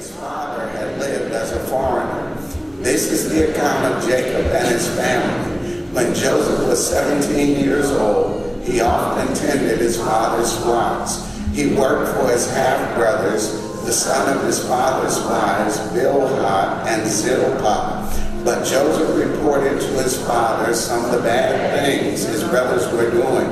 Jacob's father had lived as a foreigner. This is the account of Jacob and his family. When Joseph was 17 years old, he often tended his father's flocks. He worked for his half-brothers, the son of his father's wives, Bilhah and Zilpah. But Joseph reported to his father some of the bad things his brothers were doing.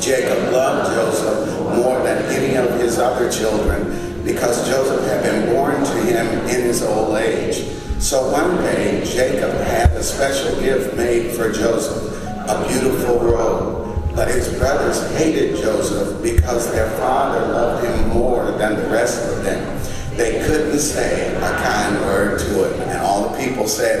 Jacob loved Joseph more than any of his other children because Joseph had been born to him in his old age. So one day, Jacob had a special gift made for Joseph, a beautiful robe. But his brothers hated Joseph because their father loved him more than the rest of them. They couldn't say a kind word to him. And all the people said,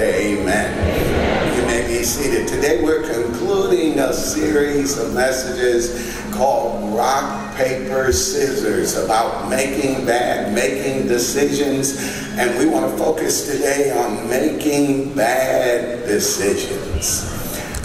Amen. You may be seated. Today we're concluding a series of messages called Rock, Paper, Scissors about making bad, making decisions. And we want to focus today on making bad decisions.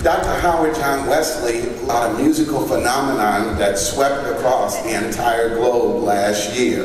Dr. Howard John Wesley, a musical phenomenon that swept across the entire globe last year.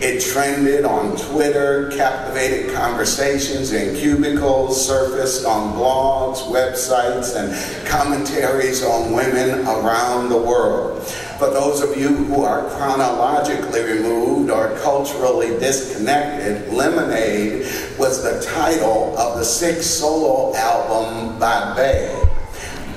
It trended on Twitter, captivated conversations in cubicles, surfaced on blogs, websites, and commentaries on women around the world. For those of you who are chronologically removed or culturally disconnected, Lemonade was the title of the sixth solo album by Bey.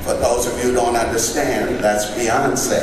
For those of you who don't understand, that's Beyonce.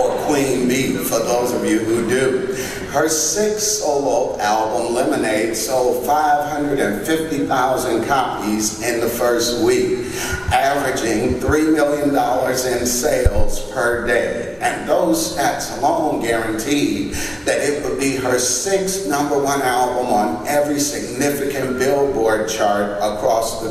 Or Queen Bee, for those of you who do. Her sixth solo album, Lemonade, sold 550,000 copies in the first week, averaging $3 million in sales per day. And those stats alone guaranteed that it would be her sixth number one album on every significant Billboard chart across the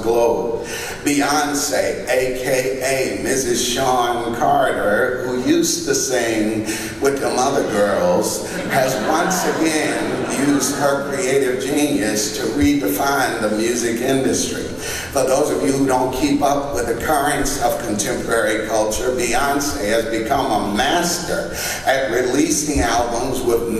globe. Beyonce, aka Mrs. Shawn Carter, who used to sing with the other girls, has once again used her creative genius to redefine the music industry. For those of you who don't keep up with the currents of contemporary culture, Beyonce has become a master at releasing albums with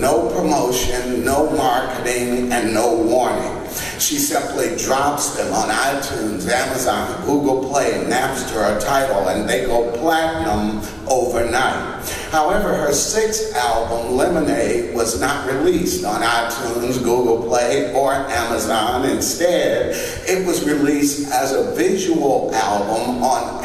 no promotion, no marketing, and no warning. She simply drops them on iTunes, Amazon, Google Play, Napster, or Tidal, and they go platinum overnight. However, her sixth album, Lemonade, was not released on iTunes, Google Play, or Amazon. Instead, it was released as a visual album on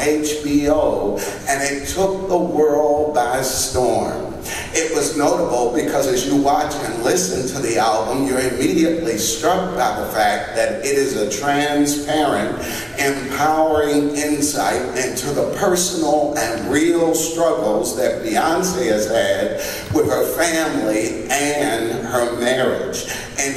HBO, and it took the world by storm. It was notable because as you watch and listen to the album, you're immediately struck by the fact that it is a transparent, empowering insight into the personal and real struggles that Beyonce has had with her family and her marriage. In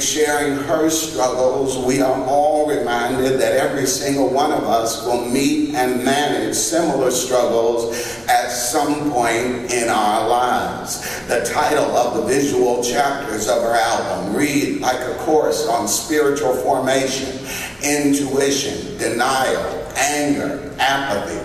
sharing her struggles, we are all reminded that every single one of us will meet and manage similar struggles at some point in our lives. The title of the visual chapters of her album read like a course on spiritual formation, intuition, denial, anger, apathy,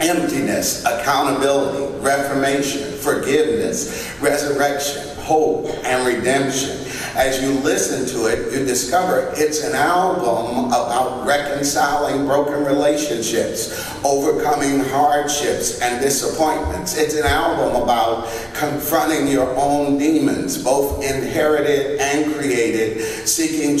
emptiness, accountability, reformation, forgiveness, resurrection, hope, and redemption. As you listen to it, you discover it's an album about reconciling broken relationships, overcoming hardships and disappointments. It's an album about confronting your own demons, both inherited and created, seeking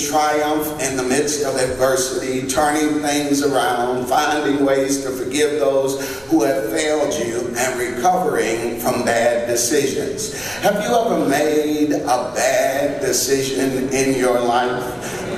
triumph in the midst of adversity, turning things around, finding ways to forgive those who have failed you, and recovering from bad decisions. Have you ever made a bad decision in your life?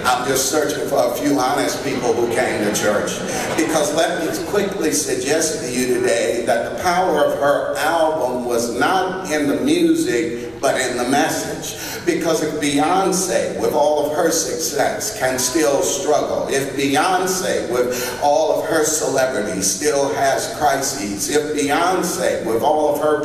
I'm just searching for a few honest people who came to church. Because let me quickly suggest to you today that the power of her album was not in the music, but in the message. Because if Beyonce, with all of her success, can still struggle, if Beyonce, with all of her celebrity, still has crises, if Beyonce, with all of her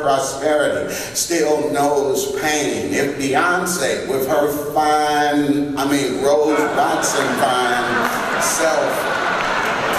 prosperity, still knows pain, if Beyonce, with her fine, I mean, Rose Watson fine self,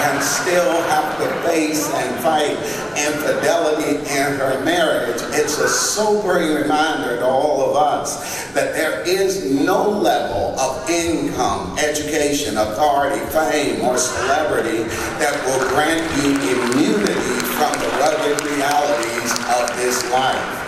can still have to face and fight infidelity in her marriage. It's a sobering reminder to all of us that there is no level of income, education, authority, fame, or celebrity that will grant you immunity from the rugged realities of this life.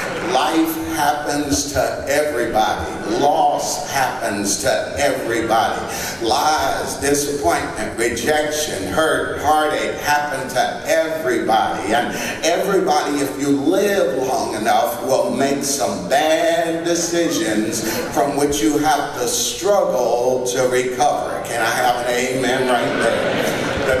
Life happens to everybody. Loss happens to everybody. Lies, disappointment, rejection, hurt, heartache happen to everybody. And everybody, if you live long enough, will make some bad decisions from which you have to struggle to recover. Can I have an amen right there? The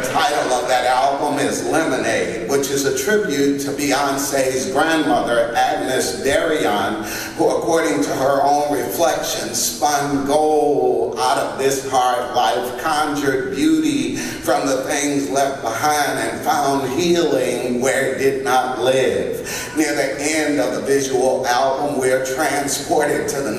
title of that album is Lemonade, which is a tribute to Beyonce's grandmother, Agnes Dereon, who, according to her own reflection, spun gold out of this hard life, conjured beauty from the things left behind, and found healing where it did not live. Near the end of the visual album, we're transported to the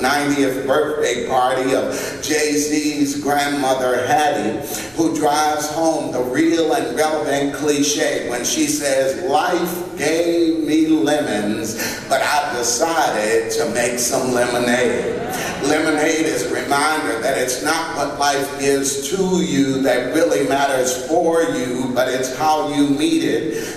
90th birthday party of Jay-Z's grandmother, Hattie, who drives home the real and relevant cliche when she says, life gave me lemons, but I decided to make some lemonade. Lemonade is a reminder that it's not what life gives to you that really matters for you, but it's how you meet it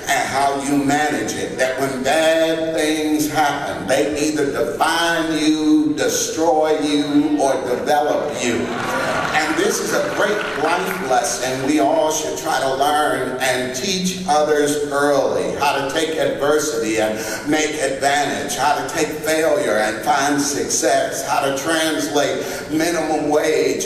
and how you manage it. That when bad things happen, they either define you, destroy you, or develop you. And this is a great life lesson we all should try to learn and teach others early how to take adversity and make advantage, how to take failure and find success, how to translate minimum wage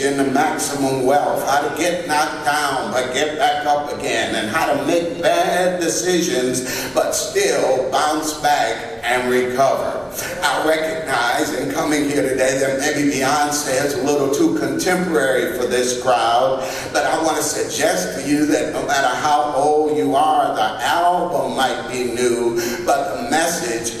into maximum wealth, how to get knocked down but get back up again, and how to make bad decisions but still bounce back and recover. I recognize in coming here today that maybe Beyonce is a little too contemporary for this crowd, but I want to suggest to you that no matter how old you are, the album might be new, but the message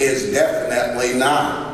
is definitely not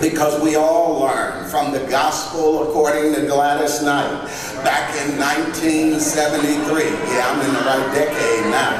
because we all learn from the gospel according to Gladys Knight back in 1973. Yeah, I'm in the right decade now.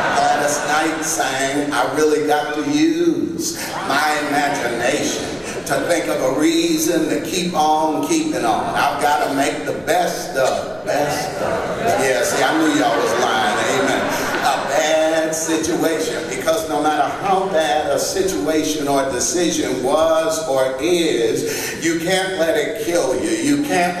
Gladys Knight sang, I really got to use my imagination to think of a reason to keep on keeping on. I've got to make the best of, best of. Yeah, see, I knew y'all was lying. Amen a bad situation because no matter how bad a situation or decision was or is, you can't let it kill you. You can't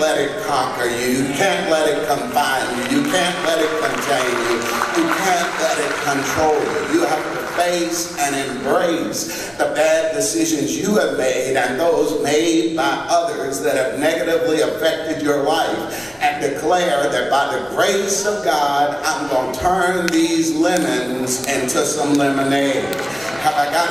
let it conquer you. You can't let it confine you. You can't let it contain you. You can't let it control you. You have to face and embrace the bad decisions you have made and those made by others that have negatively affected your life and declare that by the grace of God, I'm going to turn these lemons into some lemonade. Have I got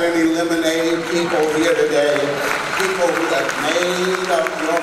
any lemonade people here today? People who have made up your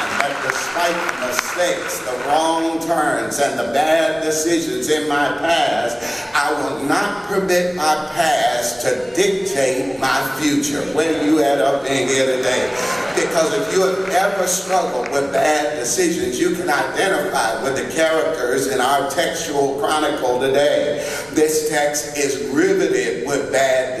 despite mistakes, the wrong turns, and the bad decisions in my past, I will not permit my past to dictate my future. Where you at up in here today? Because if you have ever struggled with bad decisions, you can identify with the characters in our textual chronicle today. This text is riveted with bad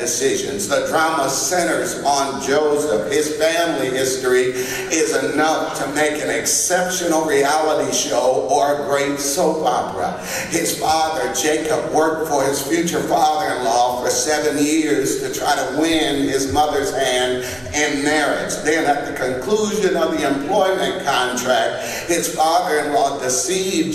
decisions. The drama centers on Joseph. His family history is enough to make an exceptional reality show or a great soap opera. His father, Jacob, worked for his future father-in-law for seven years to try to win his mother's hand in marriage. Then at the conclusion of the employment contract, his father-in-law deceived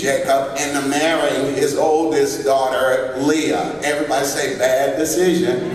Jacob into marrying his oldest daughter, Leah. Everybody say bad decision.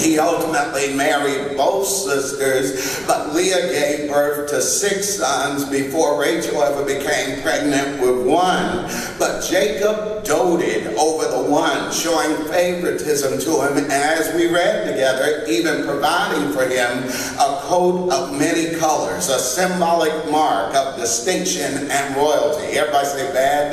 He ultimately married both sisters, but Leah gave birth to six sons before Rachel ever became pregnant with one. But Jacob doted over the one, showing favoritism to him, as we read together, even providing for him a coat of many colors, a symbolic mark of distinction and royalty. Everybody say bad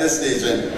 decision.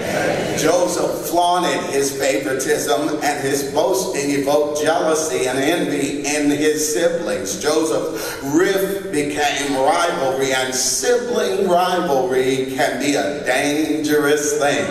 Joseph flaunted his favoritism and his boasting evoked jealousy and envy in his siblings. Joseph's rift became rivalry and sibling rivalry can be a dangerous thing.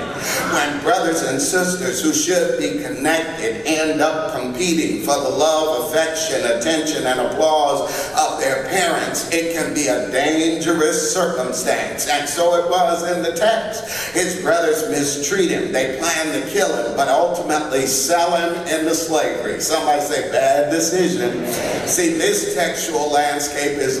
When Brothers and sisters who should be connected end up competing for the love, affection, attention, and applause of their parents. It can be a dangerous circumstance. And so it was in the text. His brothers mistreat him. They plan to kill him, but ultimately sell him into slavery. Somebody say bad decision. See, this textual landscape is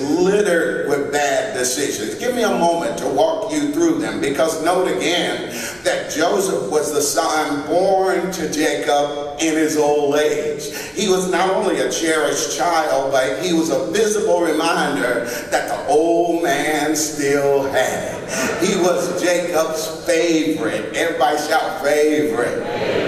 littered with bad decisions. Give me a moment to walk you through them because note again that Joseph was the son born to Jacob in his old age. He was not only a cherished child, but he was a visible reminder that the old man still had. He was Jacob's favorite. Everybody shout favorite.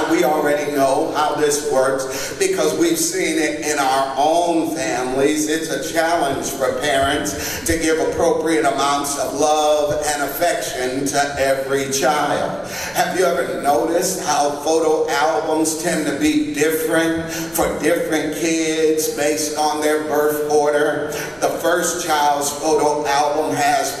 We already know how this works because we've seen it in our own families. It's a challenge for parents to give appropriate amounts of love and affection to every child. Have you ever noticed how photo albums tend to be different for different kids based on their birth order? The first child's photo album has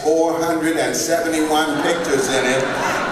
471 pictures in it.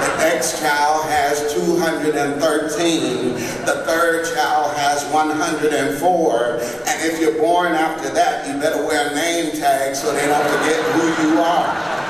The next child has 230 13. The third child has 104. And if you're born after that, you better wear a name tag so they don't forget who you are.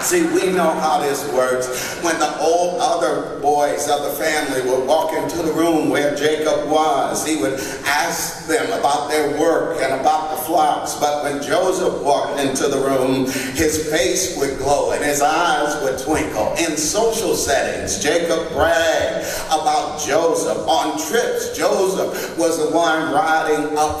See, we know how this works. When the old other boys of the family would walk into the room where Jacob was, he would ask them about their work and about the flocks. But when Joseph walked into the room, his face would glow and his eyes would twinkle. In social settings, Jacob bragged about Joseph. On trips, Joseph was the one riding up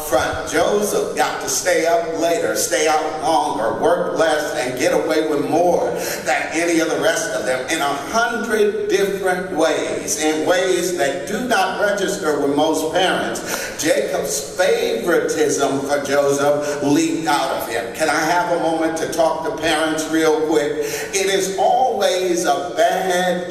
front. Joseph got to stay up later, stay out longer, work less, and get away with more than any of the rest of them in a hundred different ways, in ways that do not register with most parents. Jacob's favoritism for Joseph leaked out of him. Can I have a moment to talk to parents real quick? It is always a bad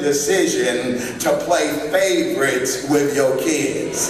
decision to play favorites with your kids.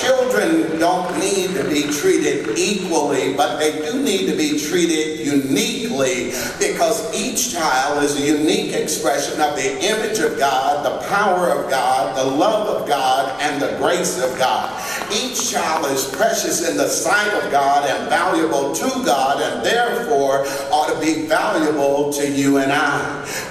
Children don't need to be treated equally, but they do need to be treated uniquely because each child is a unique expression of the image of God, the power of God, the love of God, and the grace of God. Each child is precious in the sight of God and valuable to God, and therefore ought to be valuable to you and I.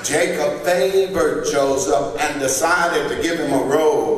Jacob favored Joseph and decided to give him a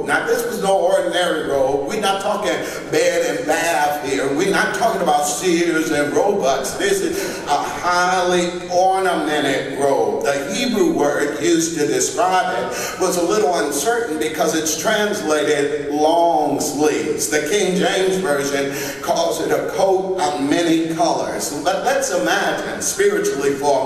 Now, this was no ordinary robe. We're not talking bed and bath here. We're not talking about Sears and Roebucks. This is a highly ornamented robe. The Hebrew word used to describe it was a little uncertain because it's translated long sleeves. The King James Version calls it a coat of many colors. But let's imagine, spiritually for a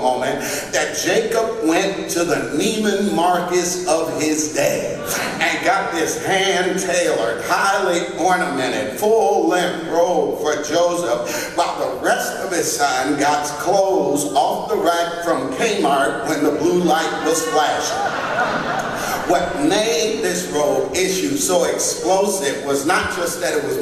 moment, that Jacob went to the Neiman Marcus of his day and got this hand-tailored, highly ornamented, full-length robe for Joseph, while the rest of his son got clothes off the rack from Kmart when the blue light was flashing. What made this robe issue so explosive was not just that it was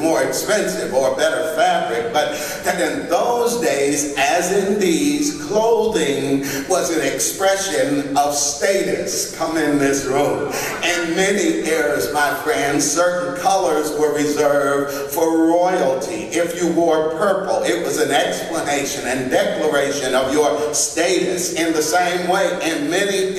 more expensive or better fabric, but that in those days, as in these, clothing was an expression of status. Come in this room. In many eras, my friends, certain colors were reserved for royalty. If you wore purple, it was an explanation and declaration of your status. In the same way, in many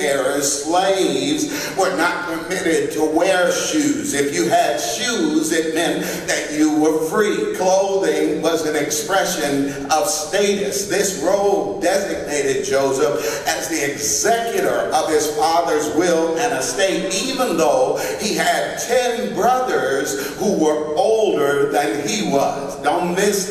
eras, slaves were not permitted to wear shoes. If you had shoes, it meant that you were free. Clothing was an expression of status. This robe designated Joseph as the executor of his father's will and estate, even though he had 10 brothers who were older than he was. Don't miss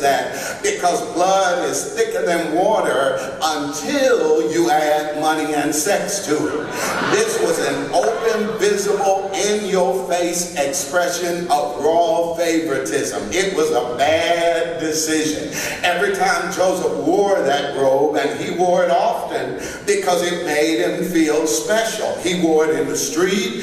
that because blood is thicker than water until you add money and sex to it. This was an open visible, in your face expression of raw favoritism. It was a bad decision. Every time Joseph wore that robe, and he wore it often because it made him feel special. He wore it in the street,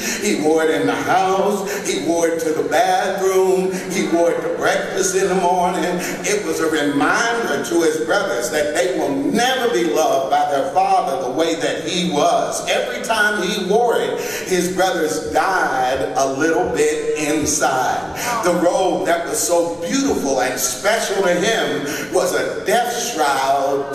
he wore it in the house, he wore it to the bathroom, he wore it to breakfast in the morning. It was a reminder to his brothers that they will never be loved by their father the way that he was. Every time he wore it, his brothers died a little bit inside. The robe that was so beautiful and special to him was a death shroud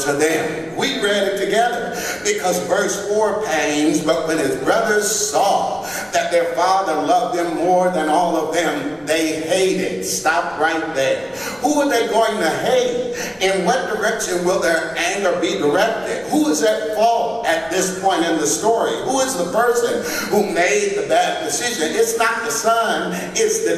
to them. We read it together because verse 4 pains, but when his brothers saw that their father loved them more than all of them, they hated. Stop right there. Who are they going to hate? In what direction will their anger be directed? Who is at fault at this point in the story? Who is the person who made the bad decision? It's not the son, it's the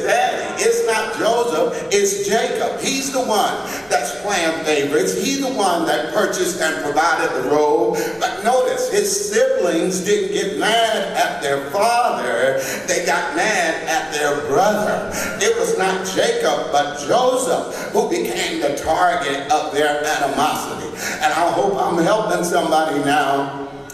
daddy. It's not Joseph, it's Jacob. He's the one that's playing favorites. He's the one that purchased and provided the robe. But notice, his siblings didn't get mad at their father. They got mad at their brother. It was not Jacob, but Joseph who became the target of their animosity. And I hope I'm helping somebody now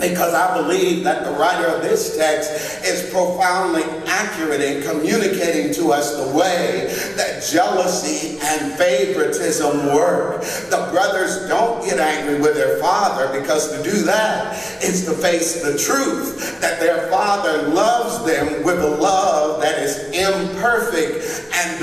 because I believe that the writer of this text is profoundly accurate in communicating to us the way that jealousy and favoritism work. The brothers don't get angry with their father because to do that is to face the truth that their father loves them with a love that is imperfect and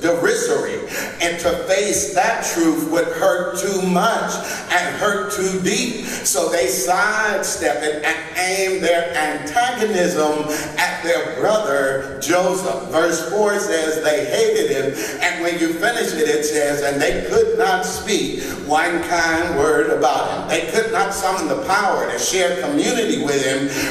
derisory. And to face that truth would hurt too much and hurt too deep. So they sidestep it and aim their antagonism at their brother Joseph. Verse 4 says they hated him. And when you finish it, it says, and they could not speak one kind word about him. They could not summon the power to share community with him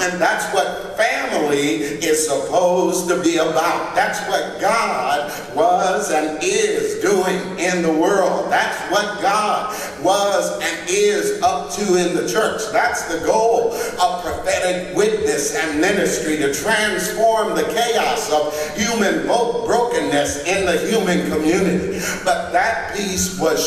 and that's what family is supposed to be about. That's what God was and is doing in the world. That's what God was and is up to in the church. That's the goal of prophetic witness and ministry to transform the chaos of human brokenness in the human community. But that piece was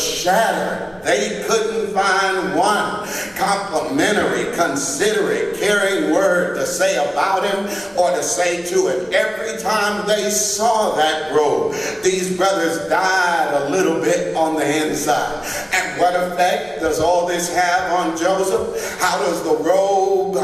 shattered. They couldn't find one complimentary, considerate, caring word to say about him or to say to him. Every time they saw that robe, these brothers died a little bit on the inside. And what effect does all this have on Joseph? How does the robe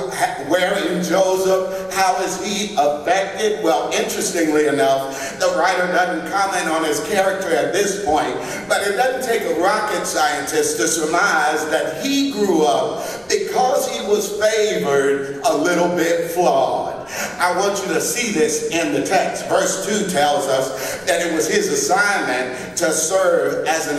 wearing Joseph, how is he affected? Well, interestingly enough, the writer doesn't comment on his character at this point, but it doesn't take a rocket scientist to surmise that he grew up because he was favored a little bit flawed. I want you to see this in the text. Verse 2 tells us that it was his assignment to serve as an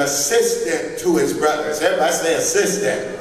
assistant to his brothers. Everybody say assistant.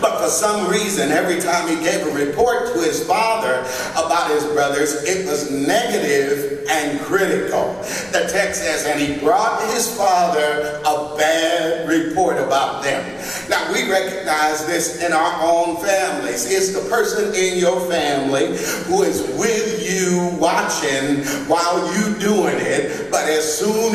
But for some reason, every time he gave a report to his father about his brothers, it was negative and critical. The text says, and he brought his father a bad report about them. Now, we recognize this in our own families. It's the person in your family who is with you watching while you doing it, but as soon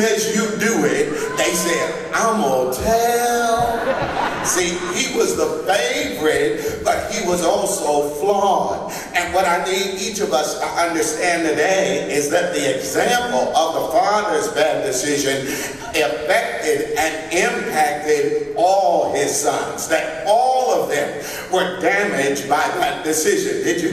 as you do it, they say, I'm gonna tell. See, he was the favorite, but he was also flawed. And what I need each of us to understand today is that the example of the father's bad decision affected and impacted all his sons. That all of them were damaged by that decision. Did you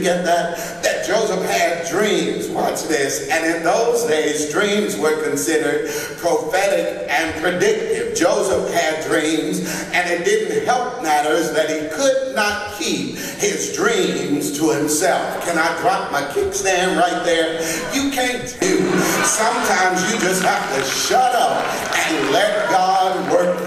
get that? That Joseph had dreams. Watch this. And in those days, dreams were considered prophetic and predictive. Joseph had dreams, and it didn't help matters that he could not keep his dreams to himself. Can I drop my kickstand right there? You can't do. Sometimes you just have to shut up and let God work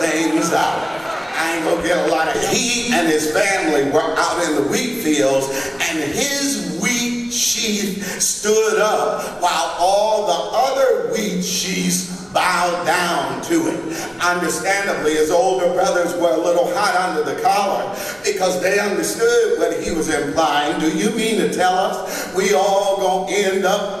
things out. I ain't gonna get a lot of he and his family were out in the wheat fields and his wheat sheaf stood up while all the other wheat sheaves bowed down to it. Understandably, his older brothers were a little hot under the collar because they understood what he was implying. Do you mean to tell us we all gonna end up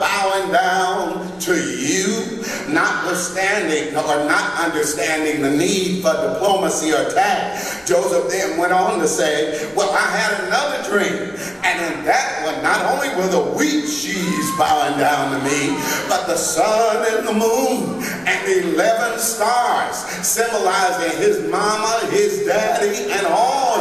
bowing down to you, notwithstanding or not understanding the need for diplomacy or tact? Joseph then went on to say, well, I had another dream. And in that one, not only were the wheat sheaves bowing down to me, but the sun and the moon and the 11 stars, symbolizing his mama, his daddy, and all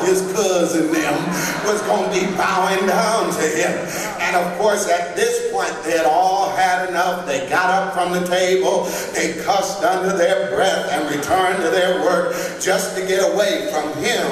his cousins them was going to be bowing down to him. And of course, at this point, they had all had enough. They got up from the table, they cussed under their breath and returned to their work just to get away from him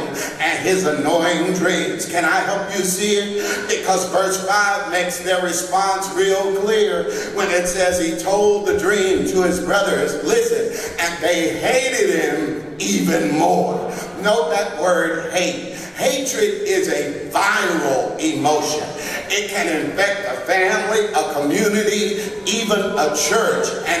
and his annoying dreams. Can I help you see it? Because verse 5 makes their response real clear when it says he told the dream to his brothers, listen, and they hated him even more. Note that word hate. Hatred is a viral emotion. It can infect a family, a community, even a church, and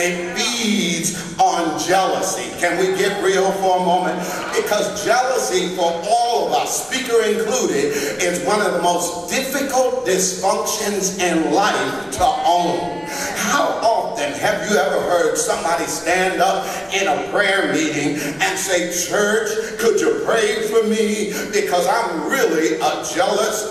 it feeds on jealousy. Can we get real for a moment? Because jealousy for all of us, speaker included, is one of the most difficult dysfunctions in life to own. How often have you ever heard somebody stand up in a prayer meeting and say, Church, could you pray for me? Because I'm really a jealous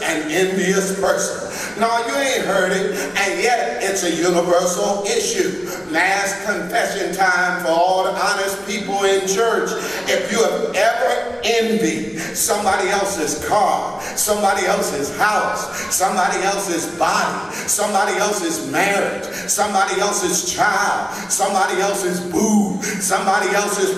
and envious person. No, you ain't heard it, and yet it's a universal issue. Mass confession time for all the honest people in church. If you have ever envied somebody else's car, somebody else's house, somebody else's body, somebody else's marriage, somebody else's child, somebody else's boob, somebody else's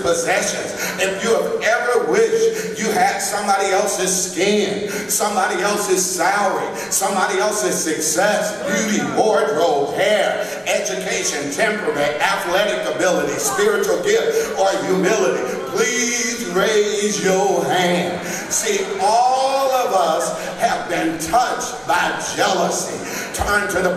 possessions, if you have ever wished you had somebody else's skin, somebody else's salary, somebody else's success, beauty, wardrobe, hair, education, temperament, athletic ability, spiritual gift, or humility, please raise your hand. See, all of us have been touched by jealousy. Turn to the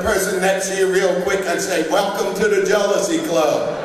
person next to you real quick and say, welcome to the jealousy club.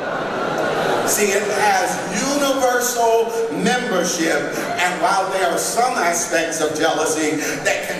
See, it has universal membership, and while there are some aspects of jealousy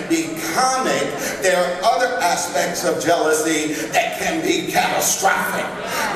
can be comic, there are other aspects of jealousy that can be catastrophic.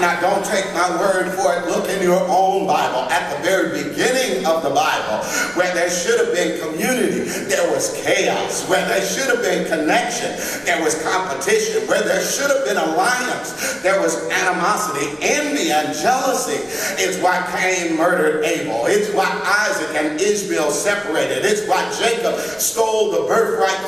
Now, don't take my word for it. Look in your own Bible. At the very beginning of the Bible, where there should have been community, there was chaos. Where there should have been connection, there was competition. Where there should have been alliance, there was animosity, envy, and jealousy. It's why Cain murdered Abel. It's why Isaac and Ishmael separated. It's why Jacob stole the birthright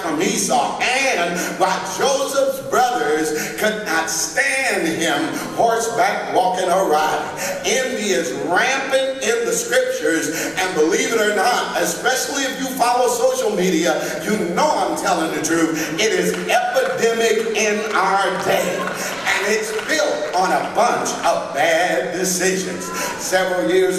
from Esau. And why Joseph's brothers could not stand him horseback walking or riding. Envy is rampant in the scriptures. And believe it or not, especially if you follow social media, you know I'm telling the truth. It is epidemic in our day. And it's built on a bunch of bad decisions. Several years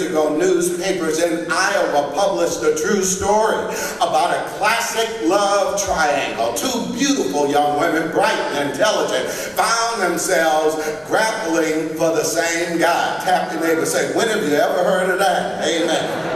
ago, newspapers in Iowa published a true story about a classic love triangle. Two beautiful young women, bright intelligent, found themselves grappling for the same guy. Tap your neighbor say, when have you ever heard of that? Amen.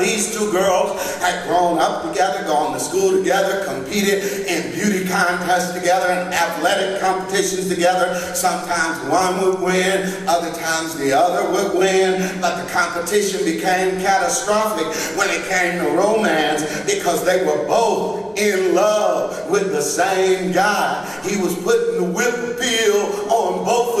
These two girls had grown up together, gone to school together, competed in beauty contests together and athletic competitions together. Sometimes one would win, other times the other would win. But the competition became catastrophic when it came to romance because they were both in love with the same guy. He was putting the whip appeal on both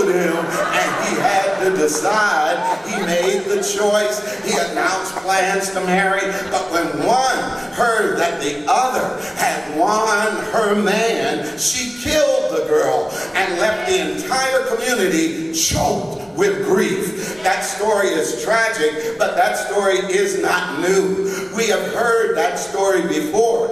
of them and he had to decide. He made the choice. He announced plans to But when one heard that the other had won her man, she killed the girl and left the entire community choked with grief. That story is tragic, but that story is not new. We have heard that story before.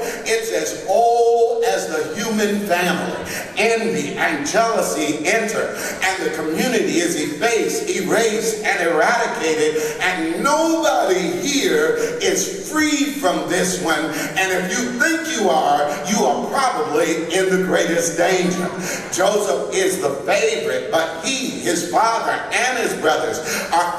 It's as old as the human family. Envy and jealousy enter, and the community is effaced, erased, and eradicated, and nobody here is free from this one. And if you think you are, you are probably in the greatest danger. Joseph is the favorite, but he, his father, and his brothers are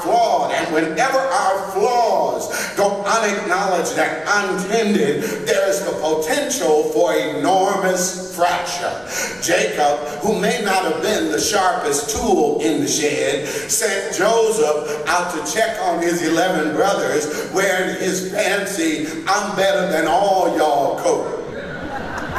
flawed. And whenever our flaws go unacknowledged and untended, there is the potential for enormous fracture. Jacob, who may not have been the sharpest tool in the shed, sent Joseph out to check on his 11 brothers wearing his fancy, I'm better than all y'all coat.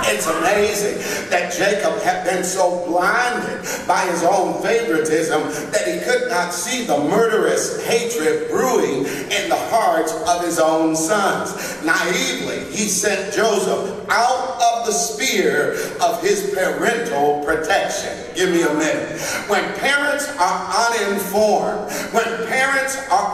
It's amazing that Jacob had been so blinded by his own favoritism that he could not see the murderous hatred brewing in the hearts of his own sons. Naively, he sent Joseph out of the sphere of his parental protection. Give me a minute. When parents are uninformed, when parents are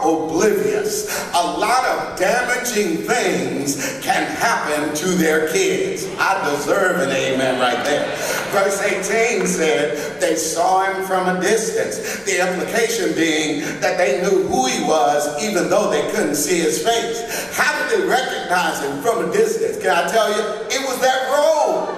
oblivious, a lot of damaging things can happen to their kids. I deserve an amen right there. Verse 18 said they saw him from a distance. The implication being that they knew who he was even though they couldn't see his face. How did they recognize him from a distance? Can I tell you? It was that robe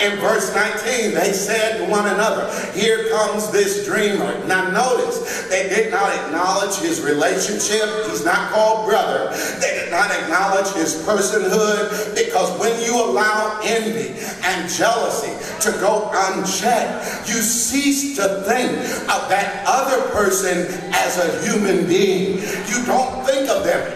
in verse 19, they said to one another, Here comes this dreamer. Now notice, they did not acknowledge his relationship. He's not called brother. They did not acknowledge his personhood because when you allow envy and jealousy to go unchecked, you cease to think of that other person as a human being. You don't think of them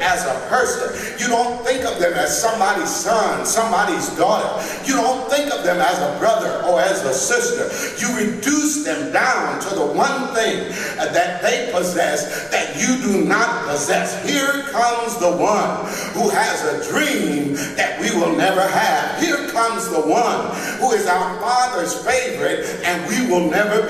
as a person. You don't think of them as somebody's son, somebody's daughter. You don't think of them as a brother or as a sister. You reduce them down to the one thing that they possess that you do not possess. Here comes the one who has a dream that we will never have. Here comes the one who is our Father's favorite and we will never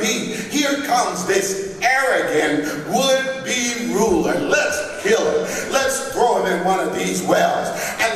be. Here comes this arrogant would-be ruler. Let's kill him. Let's throw him in one of these wells.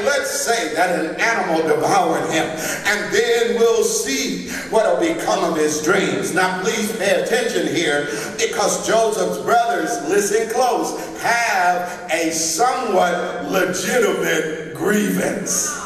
Let's say that an animal devoured him. And then we'll see what will become of his dreams. Now please pay attention here because Joseph's brothers, listen close, have a somewhat legitimate grievance.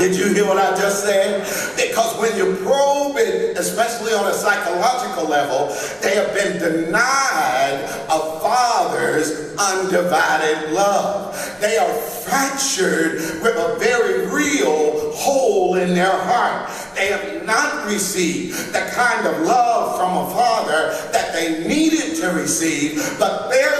Did you hear what I just said? Because when you probe it, especially on a psychological level, they have been denied a father's undivided love. They are fractured with a very real hole in their heart. They have not received the kind of love from a father that they needed to receive, but their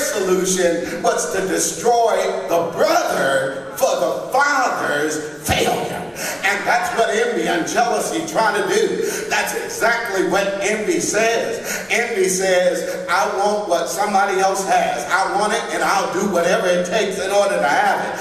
solution was to destroy the brother for the father's failure. And that's what envy and jealousy try to do. That's exactly what envy says. Envy says, I want what somebody else has. I want it and I'll do whatever it takes in order to have it.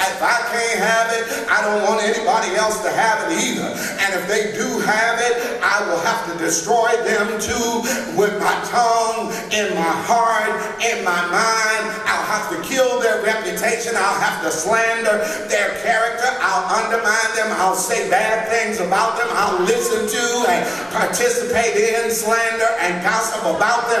If I can't have it, I don't want anybody else to have it either. And if they do have it, I will have to destroy them too with my tongue, in my heart, in my mind. I'll have to kill their reputation. I'll have to slander their character. I'll undermine them. I'll say bad things about them. I'll listen to and participate in slander and gossip about them.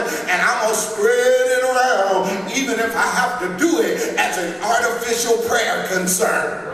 And I'm going to spread it around even if I have to do it as an artificial prayer concern.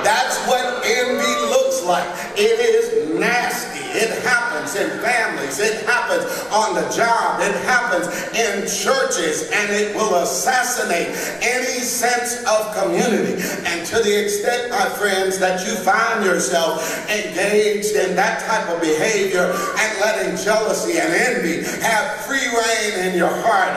That's what envy looks like. It is nasty. It happens in families. It happens on the job. It happens in churches. And it will assassinate any sense of community. And to the extent, my friends, that you find yourself engaged in that type of behavior and letting jealousy and envy have free reign in your heart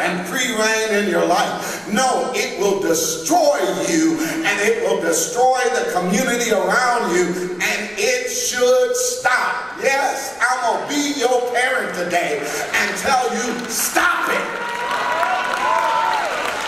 and free reign in your life, no, it will destroy you and it will destroy the community around you and it should stop. Yes, I'm be your parent today and tell you, stop it.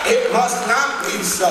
It must not be so.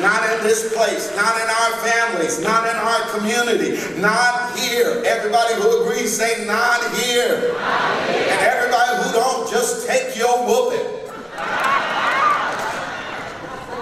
Not in this place, not in our families, not in our community, not here. Everybody who agrees say not here. Not here. And everybody who don't, just take your whooping.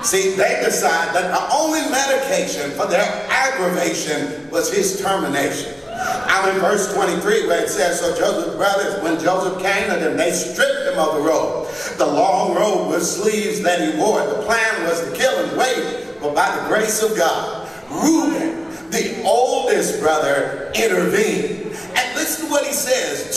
See, they decide that the only medication for their aggravation was his termination. I'm in verse 23 where it says, So Joseph's brothers, when Joseph came to them, they stripped him of the robe, the long robe with sleeves that he wore. The plan was to kill him, wait, but by the grace of God, Reuben, the oldest brother, intervened. And listen to what he says.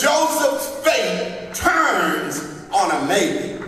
Joseph's fate turns on a maybe.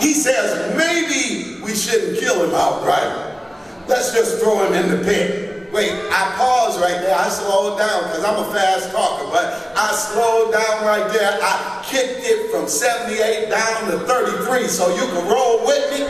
He says, maybe we shouldn't kill him outright. Let's just throw him in the pit. Wait, I paused right there. I slowed down because I'm a fast talker, but I slowed down right there. I kicked it from 78 down to 33 so you can roll with me.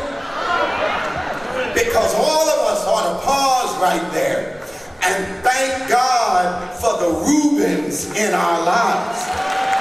Because all of us ought to pause right there and thank God for the Reubens in our lives.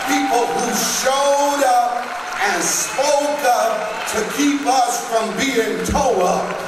People who showed up and spoke up to keep us from being toe up.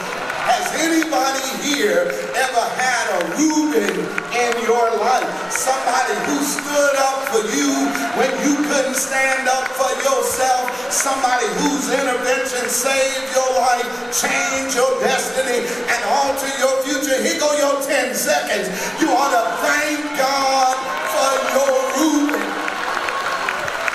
Anybody here ever had a Reuben in your life? Somebody who stood up for you when you couldn't stand up for yourself. Somebody whose intervention saved your life, changed your destiny, and alter your future. Here go your 10 seconds. You ought to thank God for your Reuben.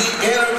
He intervened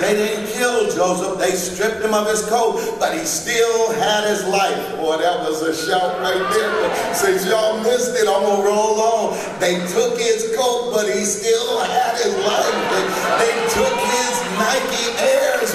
they didn't kill Joseph. They stripped him of his coat, but he still had his life. Boy, that was a shout right there. Since y'all missed it, I'm going to roll on. They took his coat, but he still had his life. They, they took his Nike Airs,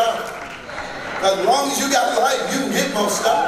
As long as you got life, you can get more stuff.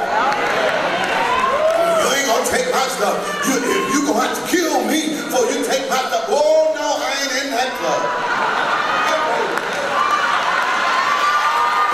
You ain't gonna take my stuff. You, you gonna have to kill me before you take my stuff. Oh no, I ain't in that club.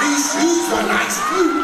These shoes are nice too.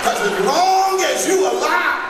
Because as long as you alive,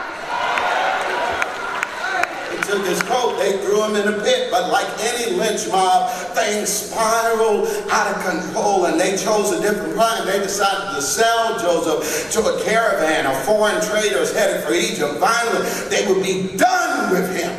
took his coat, they threw him in a pit. But like any lynch mob, things spiraled out of control and they chose a different plan. They decided to sell Joseph to a caravan of foreign traders headed for Egypt. Finally, they would be done with him.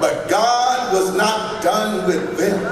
But God was not done with them.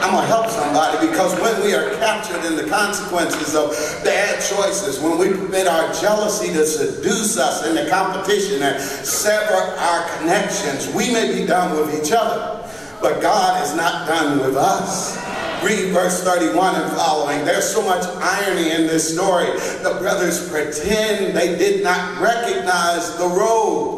I'm going to help somebody because when we are captured in the consequences of bad choices, when we permit our jealousy to seduce us in the competition and sever our connections, we may be done with each other. But God is not done with us. Read verse 31 and following. There's so much irony in this story. The brothers pretend they did not recognize the robe.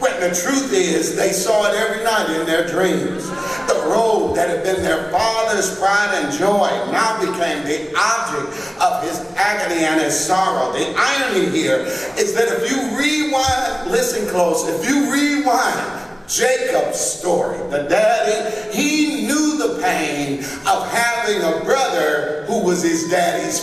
When the truth is, they saw it every night in their dreams. The robe that had been their father's pride and joy now became the object of his agony and his sorrow. The irony here is that if you rewind, listen close, if you rewind Jacob's story, the daddy, he knew the pain of having a brother who was his daddy's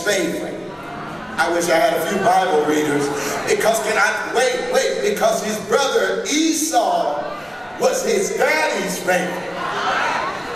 favorite. I wish I had a few Bible readers. Because can I wait, wait, because his brother Esau was his daddy's favorite.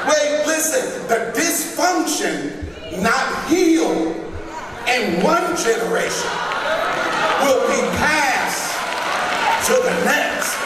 Wait, listen, the dysfunction not healed in one generation will be passed to the next.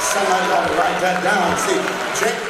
Somebody ought to write that down. See,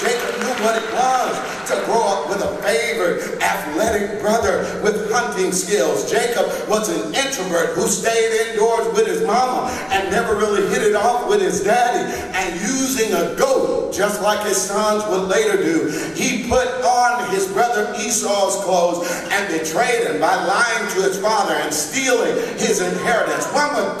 Jacob knew what it was to grow up with a favored, athletic brother with hunting skills. Jacob was an introvert who stayed indoors with his mama and never really hit it off with his daddy. And using a goat, just like his sons would later do, he put on his brother Esau's clothes and betrayed him by lying to his father and stealing his inheritance. One would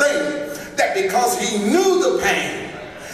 think that because he knew the pain,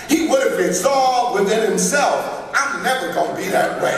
he would have resolved within himself, I'm never going to be that way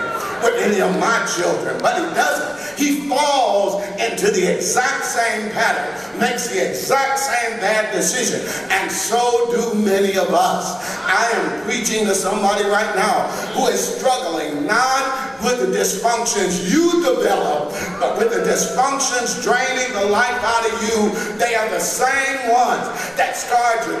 with any of my children. But he doesn't. He falls into the exact same pattern, makes the exact same bad decision, and so do many of us. I am preaching to somebody right now who is struggling not with the dysfunctions you develop, but with the dysfunctions draining the life out of you. They are the same ones that scarred your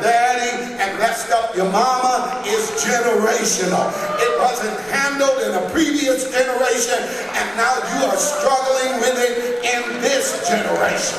daddy and messed up your mama is generational. It wasn't handled in a previous generation, and now you are struggling with it in this generation.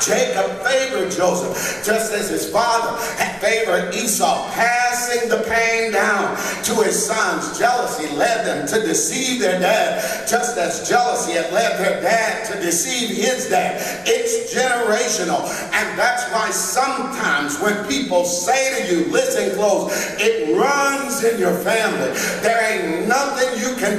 Jacob favored Joseph just as his father had favored Esau, passing the pain down to his sons. Jealousy led them to deceive their dad, just as jealousy had led their dad to deceive his dad. It's generational. And that's why sometimes when people say to you, listen close, it runs in your family. There ain't nothing you can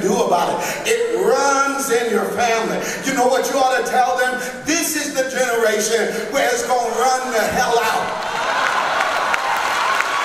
do about it. It runs in your family. You know what you ought to tell them? This is the generation where it's going to run the hell out.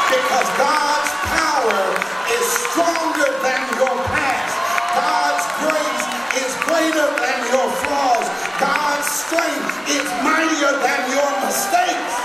Because God's power is stronger than your past. God's grace is greater than your flaws. God's strength is mightier than your mistakes.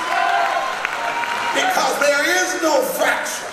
Because there is no fracture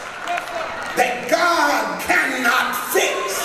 that God cannot fix.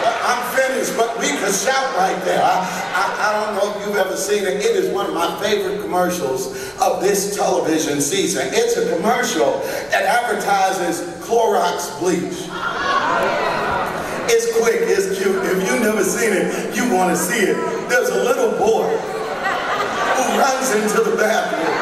Well, I'm finished, but we could shout right there. I, I, I don't know if you've ever seen it. It is one of my favorite commercials of this television season. It's a commercial that advertises Clorox bleach. It's quick, it's cute. If you've never seen it, you want to see it. There's a little boy who runs into the bathroom.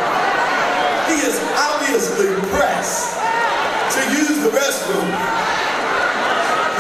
He is obviously pressed to use the restroom.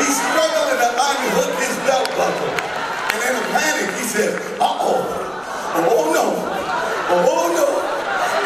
He's struggling to unhook his belt buckle. He says, uh-oh, oh no, oh no.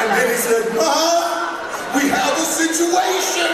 And then he said, Ma, we have a situation.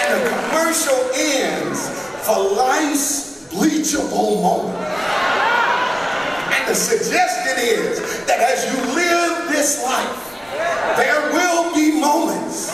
And the commercial ends for life's bleachable moment. And the suggestion is that as you live this life, there will be moments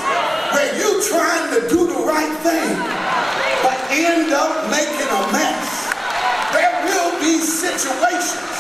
where you're trying to do the right thing, end up making a mess. There will be situations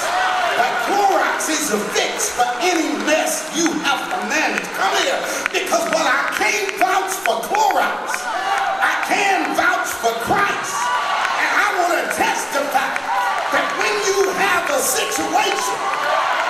that Clorox is a fix for any mess you have to manage. Come here, because while I can't vouch for Clorox, I can vouch for Christ. And I want to testify that when you have a situation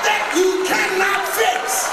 that you cannot fix,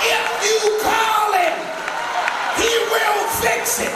if you call him, he will fix it.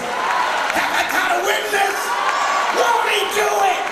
Have I got a witness? Won't he do it?